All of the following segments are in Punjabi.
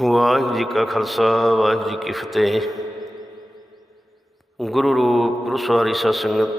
ਵਾਹਿਗੁਰੂ ਜੀ ਕਾ ਖਾਲਸਾ, ਵਾਹਿਗੁਰੂ ਜੀ ਕੀ ਫਤਿਹ। ਗੁਰੂ ਰੂਪ, ਗੁਰੂ ਸਵਾਰੀ ਸਤ ਸੰਗਤ।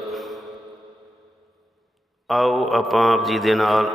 ਆਓ ਆਪਾਂ ਆਪ ਜੀ ਦੇ ਨਾਲ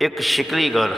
ਇੱਕ ਸ਼ਿਕਲੀ ਗੱਲ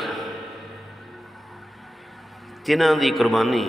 ਜਿਨ੍ਹਾਂ ਦੀ ਕੁਰਬਾਨੀ,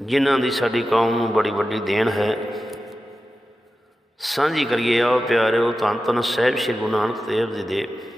ਜਿਨ੍ਹਾਂ ਦੀ ਸਾਡੀ ਕੌਮ ਨੂੰ ਬੜੀ ਵੱਡੀ ਦੇਣ ਹੈ। ਸਾਂਝੀ ਕਰੀਏ ਆਓ ਪਿਆਰਿਓ ਧੰਨ ਧੰਨ ਸਾਹਿਬ ਸ੍ਰੀ ਗੁਰੂ ਨਾਨਕ ਦੇਵ ਜੀ ਦੇ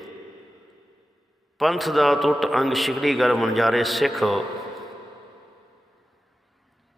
ਪੰਥ ਦਾ ਟੁੱਟ ਅੰਗ ਸ਼ਿਕਲੀਗਰ ਮਨਜਾਰੇ ਸਿੱਖ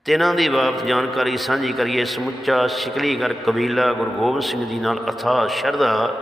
ਤਿਨਾਂ ਦੀ ਬਾਬਤ ਜਾਣਕਾਰੀ ਸਾਂਝੀ ਕਰੀਏ, ਸਮੁੱਚਾ ਸ਼ਿਕਲੀਗਰ ਕਬੀਲਾ ਗੁਰੂ ਗੋਬਿੰਦ ਸਿੰਘ ਜੀ ਨਾਲ ਅਥਾ ਸ਼ਰਧਾ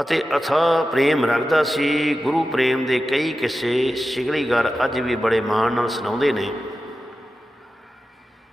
ਅਤੇ ਅਥਾ ਪ੍ਰੇਮ ਰੱਖਦਾ ਸੀ। ਗੁਰੂ ਪ੍ਰੇਮ ਦੇ ਕਈ ਕਿੱਸੇ ਸ਼ਿਕਲੀਗਰ ਅੱਜ ਵੀ ਬੜੇ ਮਾਣ ਨਾਲ ਸੁਣਾਉਂਦੇ ਨੇ।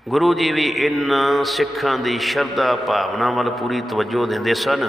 ਗੁਰੂ ਜੀ ਵੀ ਇਨ੍ਹਾਂ ਸਿੱਖਾਂ ਦੀ ਸ਼ਰਧਾ ਭਾਵਨਾ ਵੱਲ ਪੂਰੀ ਤਵੱਜੋ ਦਿੰਦੇ ਸਨ।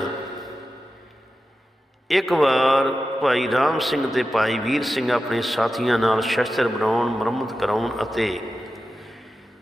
ਇੱਕ ਵਾਰ ਭਾਈ ਰਾਮ ਸਿੰਘ ਤੇ ਭਾਈ ਵੀਰ ਸਿੰਘ ਆਪਣੇ ਸਾਥੀਆਂ ਨਾਲ ਸ਼ਸਤਰ ਬਣਾਉਣ, ਮੁਰੰਮਤ ਕਰਾਉਣ ਅਤੇ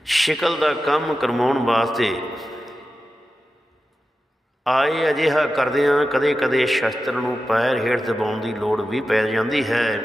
ਸ਼ਿਕਲ ਦਾ ਕੰਮ ਕਰਵਾਉਣ ਵਾਸਤੇ ਆਏ ਅਜਿਹਾ ਕਰਦਿਆਂ ਕਦੇ-ਕਦੇ ਸ਼ਸਤਰ ਨੂੰ ਪੈਰ ਹੇਠ ਦਬਾਉਣ ਦੀ ਲੋੜ ਵੀ ਪੈ ਜਾਂਦੀ ਹੈ।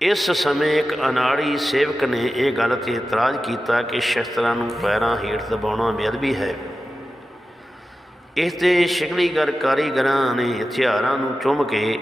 ਇਸ ਸਮੇਂ ਇੱਕ ਅਨਾੜੀ ਸੇਵਕ ਨੇ ਇਹ ਗੱਲ ਤੇ ਇਤਰਾਜ਼ ਕੀਤਾ ਕਿ ਸ਼ਸਤਰਾਂ ਨੂੰ ਪੈਰਾਂ ਹੇਠ ਦਬਾਉਣਾ ਬੇਅਦਬੀ ਹੈ। ਇਸ ਤੇ ਸ਼ਿਕਲੀਗਰ ਕਾਰੀਗਰਾਂ ਨੇ ਹਥਿਆਰਾਂ ਨੂੰ ਚੁੰਮ ਕੇ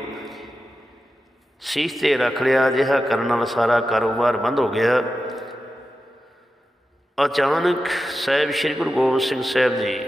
ਸੀਸ ਤੇ ਰੱਖ ਲਿਆ ਅਜਿਹਾ ਕਰਨ ਨਾਲ ਸਾਰਾ ਕਾਰੋਬਾਰ ਬੰਦ ਹੋ ਗਿਆ। ਅਚਾਨਕ ਸਾਹਿਬ ਸ੍ਰੀ ਗੁਰੂ ਗੋਬਿੰਦ ਸਿੰਘ ਸਾਹਿਬ ਜੀ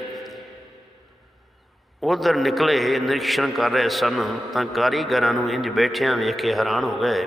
ਉਧਰ ਨਿਕਲੇ, ਨਿਰੀਖਣ ਕਰ ਰਹੇ ਸਨ, ਤਾਂ ਕਾਰੀਗਰਾਂ ਨੂੰ ਇੰਜ ਬੈਠਿਆਂ ਵੇਖ ਕੇ ਹੈਰਾਨ ਹੋ ਗਏ।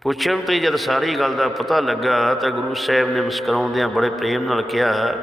ਪੁੱਛਣ ਤੇ ਜਦ ਸਾਰੀ ਗੱਲ ਦਾ ਪਤਾ ਲੱਗਾ, ਤਾਂ ਗੁਰੂ ਸਾਹਿਬ ਨੇ ਮੁਸਕਰਾਉਂਦਿਆਂ ਬੜੇ ਪ੍ਰੇਮ ਨਾਲ ਕਿਹਾ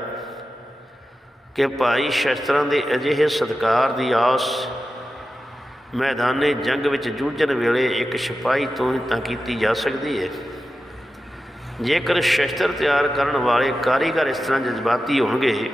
ਕਿ ਭਾਈ ਸ਼ਸਤਰਾਂ ਦੇ ਅਜਿਹੇ ਸਤਕਾਰ ਦੀ ਆਸ ਮੈਦਾਨੇ ਜੰਗ ਵਿੱਚ ਜੂਝਣ ਵੇਲੇ ਇੱਕ ਸਿਪਾਹੀ ਤੋਂ ਹੀ ਤਾਂ ਕੀਤੀ ਜਾ ਸਕਦੀ ਹੈ। ਜੇਕਰ ਸ਼ਸਤਰ ਤਿਆਰ ਕਰਨ ਵਾਲੇ ਕਾਰੀਗਰ ਇਸ ਤਰ੍ਹਾਂ ਜਜ਼ਬਾਤੀ ਹੋਣਗੇ,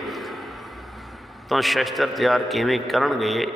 ਤਾਂ ਸ਼ਸਤਰ ਤਿਆਰ ਕਿਵੇਂ ਕਰਨਗੇ?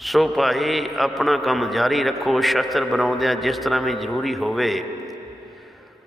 ਸੋ ਭਾਈ, ਆਪਣਾ ਕੰਮ ਜਾਰੀ ਰੱਖੋ, ਸ਼ਸਤਰ ਬਣਾਉਂਦਿਆਂ ਜਿਸ ਤਰ੍ਹਾਂ ਵੀ ਜ਼ਰੂਰੀ ਹੋਵੇ।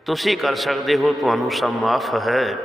ਤੁਸੀਂ ਕਰ ਸਕਦੇ ਹੋ, ਤੁਹਾਨੂੰ ਸਭ ਮਾਫ ਹੈ।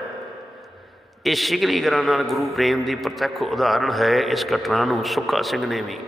ਇਹ ਸ਼ਿਗਰੀ ਗਰਾਂ ਨਾਲ ਗੁਰੂ ਪ੍ਰੇਮ ਦੀ ਪ੍ਰਤੱਖ ਉਦਾਹਰਣ ਹੈ। ਇਸ ਘਟਨਾ ਨੂੰ ਸੁੱਖਾ ਸਿੰਘ ਨੇ ਵੀ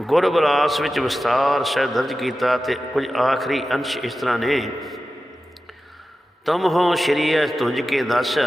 ਗੁਰਬਲਾਸ ਵਿੱਚ ਵਿਸਤਾਰ ਸਹਿ ਦਰਜ ਕੀਤਾ ਤੇ ਕੁਝ ਆਖਰੀ ਅੰਸ਼ ਇਸ ਤਰ੍ਹਾਂ ਨੇ। ਤਮ ਹੋ ਸ਼ਰੀਅ ਤੁਝ ਕੇ ਦਸ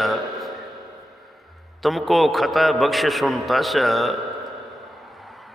ਤੁਮਕੋ ਖਤਾ ਬਖਸ਼ ਸੁਨ ਤਸ,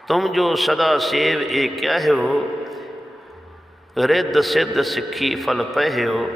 ਤੁਮ ਜੋ ਸਦਾ ਸੇਵ ਇਹ ਕਹਿਓ ਰਿੱਧ ਸਿੱਧ ਸਿੱਖੀ ਫਲ ਪਹਿਓ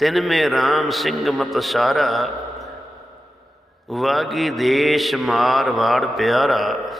ਤਿਨ ਮੇ RAM ਸਿੰਘ ਮਤ ਸਾਰਾ, ਵਾਗੀ ਦੇਸ਼ ਮਾਰ ਵਾੜ ਪਿਆਰਾ,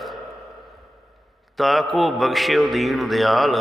ਤਾਕੋ ਬਖਸ਼ਿਓ ਦੀਨ ਦਿਆਲ,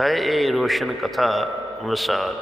ਹੈ ਇਹ ਰੋਸ਼ਨ ਕਥਾ ਮਿਸਾਲ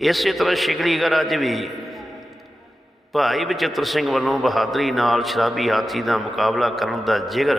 ਇਸੇ ਤਰ੍ਹਾਂ ਸ਼ਿਕਲੀਗਰ ਅੱਜ ਵੀ ਭਾਈ ਬਚਿੱਤਰ ਸਿੰਘ ਵੱਲੋਂ ਬਹਾਦਰੀ ਨਾਲ ਸ਼ਰਾਬੀ ਹਾਥੀ ਦਾ ਮੁਕਾਬਲਾ ਕਰਨ ਦਾ ਜ਼ਿਕਰ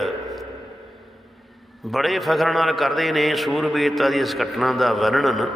ਬੜੇ ਫਖਰ ਨਾਲ ਕਰਦੇ ਨੇ ਸੂਰਬੀਰਤਾ ਦੀ ਇਸ ਘਟਨਾ ਦਾ ਵਰਣਨ।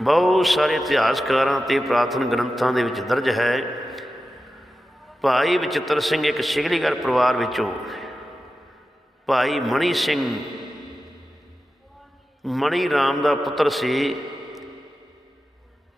ਬਹੁਤ ਸਾਰੇ ਇਤਿਹਾਸਕਾਰਾਂ ਤੇ ਪ੍ਰਾਥਨ ਗ੍ਰੰਥਾਂ ਦੇ ਵਿੱਚ ਦਰਜ ਹੈ। ਭਾਈ ਬਚਿੱਤਰ ਸਿੰਘ ਇੱਕ ਸ਼ਿਗਲੀਗਰ ਪਰਿਵਾਰ ਵਿੱਚੋਂ ਭਾਈ ਮਣੀ ਸਿੰਘ ਮਣੀ ਰਾਮ ਦਾ ਪੁੱਤਰ ਸੀ।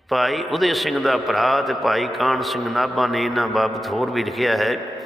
ਭਾਈ ਉਦੇ ਸਿੰਘ ਦਾ ਭਰਾ ਤੇ ਭਾਈ ਕਾਨ ਸਿੰਘ ਨਾਭਾ ਨੇ ਇਹਨਾਂ ਬਾਬਤ ਹੋਰ ਵੀ ਲਿਖਿਆ ਹੈ।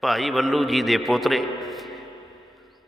ਭਾਈ ਵੱਲੂ ਜੀ ਦੇ ਪੋਤਰੇ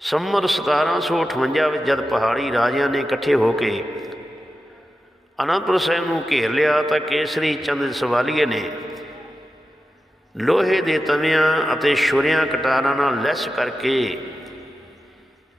ਸੰਮਰ 1758 ਵਿੱਚ ਜਦ ਪਹਾੜੀ ਰਾਜਿਆਂ ਨੇ ਇਕੱਠੇ ਹੋ ਕੇ ਅਨੰਦਪੁਰ ਸਾਹਿਬ ਨੂੰ ਘੇਰ ਲਿਆ ਤਾਂ ਕੇਸਰੀ ਚੰਦ ਸਵਾਲੀਏ ਨੇ ਲੋਹੇ ਦੇ ਤਵਿਆਂ ਅਤੇ ਛੁਰਿਆਂ ਕਟਾਰਾਂ ਨਾਲ ਲੈਸ ਕਰਕੇ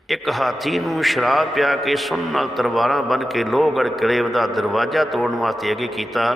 ਇੱਕ ਹਾਥੀ ਨੂੰ ਸ਼ਰਾਬ ਪਿਆ ਕੇ ਸੁੰਨ ਨਾਲ ਤਲਵਾਰਾਂ ਬਨ ਕੇ ਲੋਹਗੜ ਕਿਲੇ ਦਾ ਦਰਵਾਜ਼ਾ ਤੋੜਨ ਵਾਸਤੇ ਅੱਗੇ ਕੀਤਾ।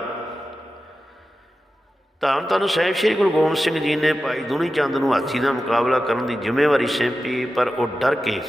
ਤਾਂ ਤੁਹਾਨੂੰ ਸਾਹਿਬ ਸ੍ਰੀ ਗੁਰੂ ਗੋਬਿੰਦ ਸਿੰਘ ਜੀ ਨੇ ਭਾਈ ਦੁਨੀ ਚੰਦ ਨੂੰ ਹਾਥੀ ਦਾ ਮੁਕਾਬਲਾ ਕਰਨ ਦੀ ਜ਼ਿੰਮੇਵਾਰੀ ਸੌਂਪੀ, ਪਰ ਉਹ ਡਰ ਕੇ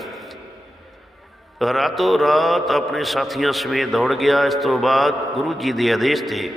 ਰਾਤੋਂ ਰਾਤ ਆਪਣੇ ਸਾਥੀਆਂ ਸਮੇਤ ਦੌੜ ਗਿਆ। ਇਸ ਤੋਂ ਬਾਅਦ ਗੁਰੂ ਜੀ ਦੇ ਆਦੇਸ਼ ਤੇ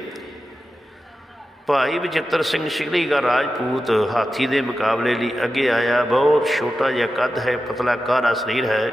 ਭਾਈ ਬਚਿੱਤਰ ਸਿੰਘ ਸ਼ਿਗਲੀਗਾ ਰਾਜਪੂਤ ਹਾਥੀ ਦੇ ਮੁਕਾਬਲੇ ਲਈ ਅੱਗੇ ਆਇਆ। ਬਹੁਤ ਛੋਟਾ ਜਿਹਾ ਕੱਦ ਹੈ, ਪਤਲਾ ਕਾਰਾ ਸਰੀਰ ਹੈ।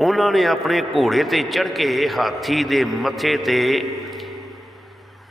ਉਹਨਾਂ ਨੇ ਆਪਣੇ ਘੋੜੇ ਤੇ ਚੜ੍ਹ ਕੇ ਹਾਥੀ ਦੇ ਮੱਥੇ ਤੇ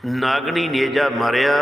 ਨਾਗਣੀ ਨੇਜਾ ਮਾਰਿਆ,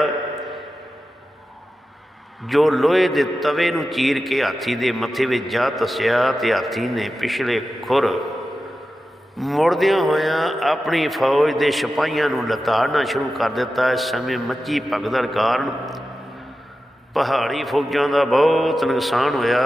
ਜੋ ਲੋਹੇ ਦੇ ਤਵੇ ਨੂੰ ਚੀਰ ਕੇ ਹਾਥੀ ਦੇ ਮੱਥੇ ਵਿੱਚ ਜਾ ਤਸਿਆ ਤੇ ਹਾਥੀ ਨੇ ਪਿਛਲੇ ਖੁਰ ਮੁੜਦਿਆਂ ਹੋਇਆਂ ਆਪਣੀ ਫੌਜ ਦੇ ਸਿਪਾਹੀਆਂ ਨੂੰ ਲਤਾੜਨਾ ਸ਼ੁਰੂ ਕਰ ਦਿੱਤਾ। ਇਸ ਸਮੇਂ ਮੱਚੀ ਭਗਦੜ ਕਾਰਨ ਪਹਾੜੀ ਫੌਜਾਂ ਦਾ ਬਹੁਤ ਨੁਕਸਾਨ ਹੋਇਆ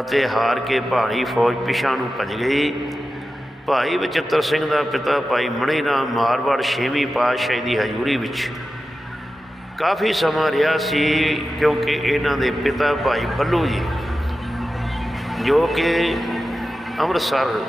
ਅਤੇ ਹਾਰ ਕੇ ਪਹਾੜੀ ਫੌਜ ਪਿਛਾਂ ਨੂੰ ਭੱਜ ਗਈ। ਭਾਈ ਬਚਿੱਤਰ ਸਿੰਘ ਦਾ ਪਿਤਾ ਭਾਈ ਮਣੀ ਰਾਮ ਮਾਰਵਾੜ ਛੇਵੀਂ ਪਾਤਸ਼ਾਹੀ ਦੀ ਹਜ਼ੂਰੀ ਵਿੱਚ ਕਾਫੀ ਸਮਾਂ ਰਿਹਾ ਸੀ ਕਿਉਂਕਿ ਇਹਨਾਂ ਦੇ ਪਿਤਾ ਭਾਈ ਬੱਲੂ ਜੀ, ਜੋ ਕਿ ਅੰਮ੍ਰਿਤਸਰ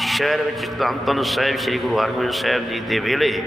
ਸ਼ਹਿਰ ਵਿੱਚ ਧੰਨ ਧੰਨ ਸਾਹਿਬ, ਸ੍ਰੀ ਗੁਰੂ ਹਰਗੋਬਿੰਦ ਸਾਹਿਬ ਜੀ ਦੇ ਵੇਲੇ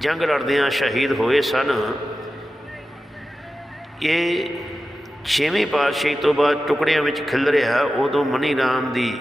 ਜੰਗ ਲੜਦਿਆਂ ਸ਼ਹੀਦ ਹੋਏ ਸਨ। ਇਹ ਛੇਵੀਂ ਪਾਤਸ਼ਾਹੀ ਤੋਂ ਬਾਅਦ ਟੁਕੜਿਆਂ ਵਿੱਚ ਖਿਲ ਰਿਹਾ ਉਦੋਂ ਮਨੀ ਰਾਮ ਦੀ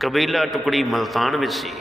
ਕਬੀਲਾ ਟੁਕੜੀ ਮਲਤਾਨ ਵਿੱਚ ਸੀ।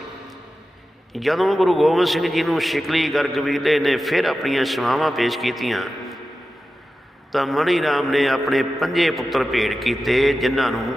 ਜਦੋਂ ਗੁਰੂ ਗੋਬਿੰਦ ਸਿੰਘ ਜੀ ਨੂੰ ਸ਼ਿਕਲੀ ਗਰ ਕਬੀਲੇ ਨੇ ਫਿਰ ਆਪਣੀਆਂ ਸੇਵਾਵਾਂ ਪੇਸ਼ ਕੀਤੀਆਂ, ਤਾਂ ਮਣੀ ਰਾਮ ਨੇ ਆਪਣੇ ਪੰਜੇ ਪੁੱਤਰ ਭੇਟ ਕੀਤੇ, ਜਿਨ੍ਹਾਂ ਨੂੰ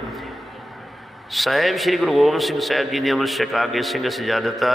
ਸਾਹਿਬ ਸ੍ਰੀ ਗੁਰੂ ਗੋਬਿੰਦ ਸਿੰਘ ਸਾਹਿਬ ਜੀ ਨੇ ਅੰਮ੍ਰਿਤ ਛਕਾ ਕੇ ਸਿੰਘ ਸਜਾ ਦਿੱਤਾ।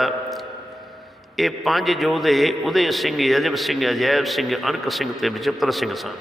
ਇਹ ਪੰਜ ਯੋਧੇ ਉਦੇ ਸਿੰਘ ਅਜਬ ਸਿੰਘ, ਅਜੈਬ ਸਿੰਘ ਅਨਕ ਸਿੰਘ ਤੇ ਬਚਿੱਤਰ ਸਿੰਘ ਸਨ।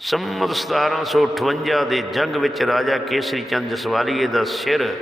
ਸੰਮਤ 1758 ਦੇ ਜੰਗ ਵਿੱਚ ਰਾਜਾ ਕੇਸਰੀ ਚੰਦ ਜਸਵਾਲੀਏ ਦਾ ਸਿਰ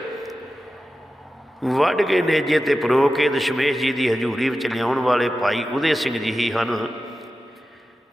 ਵੱਢ ਕੇ ਨੇਜੇ ਤੇ ਪਰੋ ਕੇ ਦਸ਼ਮੇਸ਼ ਜੀ ਦੀ ਹਜ਼ੂਰੀ ਵਿੱਚ ਲਿਆਉਣ ਵਾਲੇ ਭਾਈ ਉਦੇ ਸਿੰਘ ਜੀ ਹੀ ਹਨ।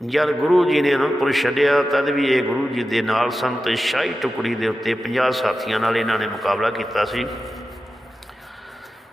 ਜਦ ਗੁਰੂ ਜੀ ਨੇ ਅਨੰਦਪੁਰ ਛੱਡਿਆ, ਤਦ ਵੀ ਇਹ ਗੁਰੂ ਜੀ ਦੇ ਨਾਲ ਸਨ ਤੇ ਸ਼ਾਹੀ ਟੁਕੜੀ ਦੇ ਉੱਤੇ 50 ਸਾਥੀਆਂ ਨਾਲ ਇਹਨਾਂ ਨੇ ਮੁਕਾਬਲਾ ਕੀਤਾ ਸੀ।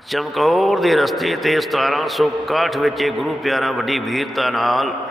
ਚਮਕੌਰ ਦੇ ਰਸਤੇ ਤੇ 1761 ਵਿੱਚ ਇਹ ਗੁਰੂ ਪਿਆਰਾ ਵੱਡੀ ਵੀਰਤਾ ਨਾਲ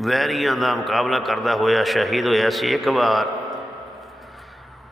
ਵੈਰੀਆਂ ਦਾ ਮੁਕਾਬਲਾ ਕਰਦਾ ਹੋਇਆ ਸ਼ਹੀਦ ਹੋਇਆ ਸੀ ਇੱਕ ਵਾਰ।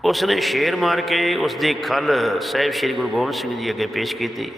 ਉਸ ਨੇ ਸ਼ੇਰ ਮਾਰ ਕੇ ਉਸ ਦੀ ਖਲ ਸਾਹਿਬ ਸ੍ਰੀ ਗੁਰੂ ਗੋਬਿੰਦ ਸਿੰਘ ਜੀ ਅੱਗੇ ਪੇਸ਼ ਕੀਤੀ।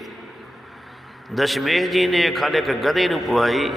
ਦਸ਼ਮੇਸ਼ ਜੀ ਨੇ ਇਹ ਖਲ ਇੱਕ ਗਧੇ ਨੂੰ ਪਵਾਈ।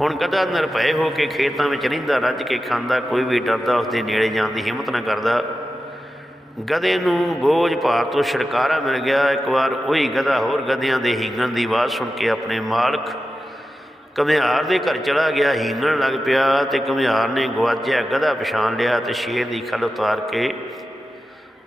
ਹੁਣ ਗਧਾ ਨਿਰਭੈ ਹੋ ਕੇ ਖੇਤਾਂ ਵਿੱਚ ਰਹਿੰਦਾ, ਰੱਜ ਕੇ ਖਾਂਦਾ, ਕੋਈ ਵੀ ਡਰਦਾ ਉਸ ਦੇ ਨੇੜੇ ਜਾਣ ਦੀ ਹਿੰਮਤ ਨਾ ਕਰਦਾ। ਗਧੇ ਨੂੰ ਬੋਝ ਭਾਰ ਤੋਂ ਛੁਟਕਾਰਾ ਮਿਲ ਗਿਆ। ਇੱਕ ਵਾਰ ਉਹੀ ਗਧਾ ਹੋਰ ਗਧਿਆਂ ਦੇ ਹੀਂਗਣ ਦੀ ਆਵਾਜ਼ ਸੁਣ ਕੇ ਆਪਣੇ ਮਾਲਕ ਕਮਿਆਰ ਦੇ ਘਰ ਚਲਾ ਗਿਆ ਹੀਨਣ ਲੱਗ ਪਿਆ ਤੇ ਕਮਿਆਰ ਨੇ ਗਵਾਚਿਆ ਗਧਾ ਪਛਾਣ ਲਿਆ ਤੇ ਸ਼ੇਰ ਦੀ ਖਲ ਉਤਾਰ ਕੇ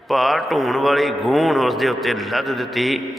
ਭਾਰ ਢੋਣ ਵਾਲੀ ਗੂਣ ਉਸ ਦੇ ਉੱਤੇ ਲੱਦ ਦਿੱਤੀ।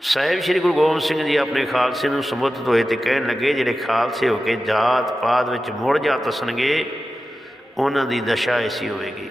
ਸਾਹਿਬ ਸ੍ਰੀ ਗੁਰੂ ਗੋਬਿੰਦ ਸਿੰਘ ਜੀ ਆਪਣੇ ਖਾਲਸੇ ਨੂੰ ਸੰਬੋਧਿਤ ਹੋਏ ਤੇ ਕਹਿਣ ਲੱਗੇ, ਜਿਹੜੇ ਖਾਲਸੇ ਹੋ ਕੇ ਜਾਤ ਪਾਤ ਵਿੱਚ ਮੁੜ ਜਾ ਤਸਣਗੇ, ਉਹਨਾਂ ਦੀ ਦਸ਼ਾ ਐਸੀ ਹੋਵੇਗੀ।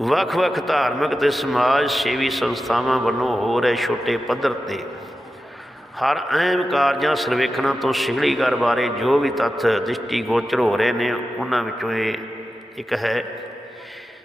ਵੱਖ-ਵੱਖ ਧਾਰਮਿਕ ਤੇ ਸਮਾਜ ਸੇਵੀ ਸੰਸਥਾਵਾਂ ਵੱਲੋਂ ਹੋ ਰਹੇ ਛੋਟੇ ਪੱਧਰ ਤੇ ਹਰ ਅਹਿਮ ਕਾਰਜਾਂ ਸਰਵੇਖਣਾਂ ਤੋਂ ਸਿਹਲੀਗਰ ਬਾਰੇ ਜੋ ਵੀ ਤੱਥ ਦ੍ਰਿਸ਼ਟੀ ਗੋਚਰ ਹੋ ਰਹੇ ਨੇ, ਉਹਨਾਂ ਵਿੱਚੋਂ ਇਹ ਇੱਕ ਹੈ।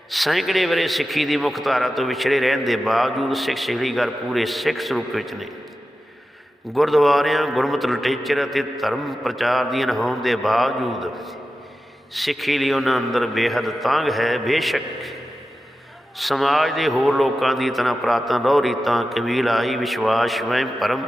ਸੈਂਕੜੇ ਵਰੇ ਸਿੱਖੀ ਦੀ ਮੁੱਖ ਧਾਰਾ ਤੋਂ ਵਿਛੜੇ ਰਹਿਣ ਦੇ ਬਾਵਜੂਦ ਸਿੱਖ ਸਿਹਲੀਗਰ ਪੂਰੇ ਸਿੱਖ ਸਰੂਪ ਵਿੱਚ ਨੇ। ਗੁਰਦੁਆਰਿਆਂ, ਗੁਰਮਤ ਲਿਟਰੇਚਰ ਅਤੇ ਧਰਮ ਪ੍ਰਚਾਰ ਦੀਆਂ ਹੋਣ ਦੇ ਬਾਵਜੂਦ ਸਿੱਖੀ ਲਈ ਉਹਨਾਂ ਅੰਦਰ ਬੇਹੱਦ ਤਾਂਗ ਹੈ, ਬੇਸ਼ੱਕ ਸਮਾਜ ਦੇ ਹੋਰ ਲੋਕਾਂ ਦੀ ਤਰ੍ਹਾਂ ਪ੍ਰਾਤਨ ਰਹੁ ਰੀਤਾਂ, ਕਬੀਲ ਆਈ ਵਿਸ਼ਵਾਸ, ਵਹਿਮ, ਭਰਮ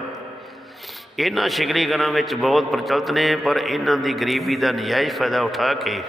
ਇਹਨਾਂ ਸ਼ਿਕਲੀਗਰਾਂ ਵਿੱਚ ਬਹੁਤ ਪ੍ਰਚਲਿਤ ਨੇ, ਪਰ ਇਹਨਾਂ ਦੀ ਗਰੀਬੀ ਦਾ ਨਜਾਇਜ਼ ਫਾਇਦਾ ਉਠਾ ਕੇ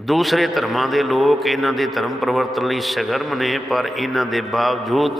ਦੂਸਰੇ ਧਰਮਾਂ ਦੇ ਲੋਕ ਇਹਨਾਂ ਦੇ ਧਰਮ ਪਰਿਵਰਤਨ ਲਈ ਸਗਰਮ ਨੇ, ਪਰ ਇਹਨਾਂ ਦੇ ਬਾਵਜੂਦ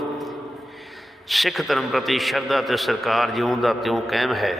ਸਿੱਖ ਧਰਮ ਪ੍ਰਤੀ ਸ਼ਰਧਾ ਤੇ ਸਰਕਾਰ ਜਿਉਂ ਦਾ ਤਿਉਂ ਕਾਇਮ ਹੈ।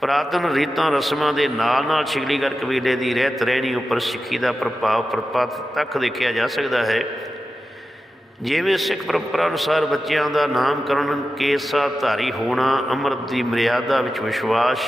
ਪ੍ਰਾਤਨ ਰੀਤਾਂ ਰਸਮਾਂ ਦੇ ਨਾਲ ਨਾਲ ਸ਼ਿਕਲੀਗਰ ਕਬੀਲੇ ਦੀ ਰਹਿਤ ਰਹਿਣੀ ਉੱਪਰ ਸਿੱਖੀ ਦਾ ਪ੍ਰਭਾਵ ਪ੍ਰਪਾਤ ਤੱਕ ਦੇਖਿਆ ਜਾ ਸਕਦਾ ਹੈ। ਜਿਵੇਂ ਸਿੱਖ ਪਰੰਪਰਾ ਅਨੁਸਾਰ ਬੱਚਿਆਂ ਦਾ ਨਾਮਕਰਨ ਕੇਸਾ ਧਾਰੀ ਹੋਣਾ, ਅੰਮ੍ਰਿਤ ਦੀ ਮਰਿਆਦਾ ਵਿੱਚ ਵਿਸ਼ਵਾਸ,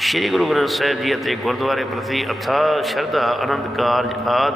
ਸ੍ਰੀ ਗੁਰੂ ਗ੍ਰੰਥ ਸਾਹਿਬ ਜੀ ਅਤੇ ਗੁਰਦੁਆਰੇ ਪ੍ਰਤੀ ਅਥਾ, ਸ਼ਰਧਾ, ਆਨੰਦ ਕਾਰਜ ਆਦ।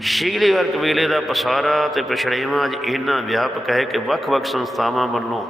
ਸ਼ੀਗਲੀਵਰ ਕਬੀਲੇ ਦਾ ਪਸਾਰਾ ਤੇ ਪਛੜੇਵਾਂ ਅੱਜ ਇੰਨਾ ਵਿਆਪਕ ਹੈ ਕਿ ਵੱਖ-ਵੱਖ ਸੰਸਥਾਵਾਂ ਵੱਲੋਂ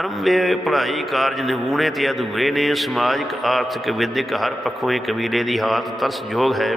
ਅਰੰਭੇ ਪੜ੍ਹਾਈ ਕਾਰਜ ਨਿਗੂਣੇ ਤੇ ਅਧੂਰੇ ਨੇ ਸਮਾਜਿਕ, ਆਰਥਿਕ, ਵਿਦਿਅਕ ਹਰ ਪੱਖੋਂ ਇਹ ਕਬੀਲੇ ਦੀ ਹਾਲਤ ਤਰਸਯੋਗ ਹੈ।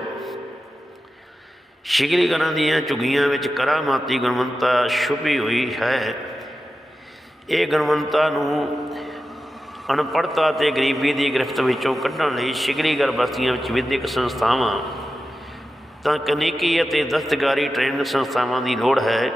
ਸ਼ਿਗਲੀਗਰਾਂ ਦੀਆਂ ਝੁਗੀਆਂ ਵਿੱਚ ਕਰਾਮਾਤੀ ਗੁਣਵੰਤਾ ਛੁਪੀ ਹੋਈ ਹੈ। ਇਹ ਗੁਣਵੰਤਾ ਨੂੰ ਅਨਪੜਤਾ ਤੇ ਗਰੀਬੀ ਦੀ ਗ੍ਰਿਫਤ ਵਿੱਚੋਂ ਕੱਢਣ ਲਈ ਸ਼ਿਗਲੀਗਰ ਬਸਤੀਆਂ ਵਿੱਚ ਵਿਦਿਅਕ ਸੰਸਥਾਵਾਂ, ਤਾਂ ਤਕਨੀਕੀ ਅਤੇ ਦਸਤਕਾਰੀ ਟ੍ਰੇਨਿੰਗ ਸੰਸਥਾਵਾਂ ਦੀ ਲੋੜ ਹੈ।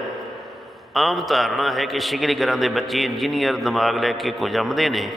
ਆਮ ਧਾਰਨਾ ਹੈ ਕਿ ਸ਼ਿਗਲੀਗਰਾਂ ਦੇ ਬੱਚੇ ਇੰਜੀਨੀਅਰ ਦਿਮਾਗ ਲੈ ਕੇ ਕੁਝ ਜੰਮਦੇ ਨੇ,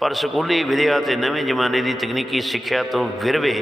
ਪਰ ਸਕੂਲੀ ਵਿਦਿਆ ਤੇ ਨਵੇਂ ਜ਼ਮਾਨੇ ਦੀ ਤਕਨੀਕੀ ਸਿੱਖਿਆ ਤੋਂ ਵਿਰਵੇ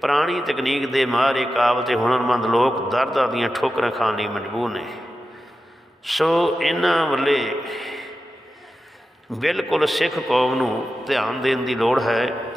ਪੁਰਾਣੀ ਤਕਨੀਕ ਦੇ ਮਾਹਰ ਕਾਬਲ ਤੇ ਹੁਨਰਮੰਦ ਲੋਕ ਦਰ-ਦਰ ਦੀਆਂ ਠੋਕਰਾਂ ਖਾਣ ਲਈ ਮਜਬੂਰ ਨੇ। ਸੋ ਇਹਨਾਂ ਵੱਲੇ ਬਿਲਕੁਲ ਸਿੱਖ ਕੌਮ ਨੂੰ ਧਿਆਨ ਦੇਣ ਦੀ ਲੋੜ ਹੈ।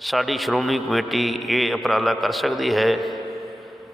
ਸਾਡੀ ਸ਼੍ਰੋਮਣੀ ਕਮੇਟੀ ਇਹ ਉਪਰਾਲਾ ਕਰ ਸਕਦੀ ਹੈ।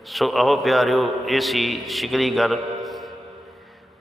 ਸੋ ਆਓ ਪਿਆਰਿਓ, ਇਹ ਸੀ ਸ਼ਿਕਰੀ ਗੱਲ।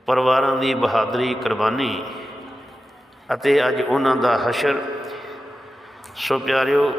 ਪਰਿਵਾਰਾਂ ਦੀ ਬਹਾਦਰੀ, ਕੁਰਬਾਨੀ ਅਤੇ ਅੱਜ ਉਹਨਾਂ ਦਾ ਹਸ਼ਰ। ਸੋ ਪਿਆਰਿਓ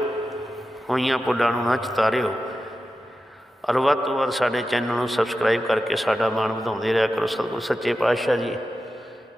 ਹੋਈਆਂ ਪੁੱਡਾਂ ਨੂੰ ਨਾ ਚਿਤਾਰਿਓ ਔਰ ਵੱਧ ਤੋਂ ਵੱਧ ਸਾਡੇ ਚੈਨਲ ਨੂੰ ਸਬਸਕ੍ਰਾਈਬ ਕਰਕੇ ਸਾਡਾ ਮਾਣ ਵਧਾਉਂਦੇ ਰਿਹਾ ਕਰੋ। ਸਤਿਗੁਰ, ਸੱਚੇ ਪਾਤਸ਼ਾਹ ਜੀ,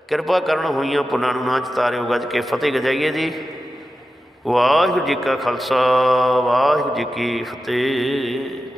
ਕਿਰਪਾ ਕਰਨ ਹੋਈਆਂ ਪੁੱਡਾਂ ਨੂੰ ਨਾ ਚਤਾਰਿਓ ਗੱਜ ਕੇ ਫਤਿਹ ਗਜਾਈਏ ਜੀ। ਵਾਹਿਗੁਰੂ ਜੀ ਕਾ ਖਾਲਸਾ, ਵਾਹਿਗੁਰੂ ਜੀ ਕੀ ਫਤਿਹ।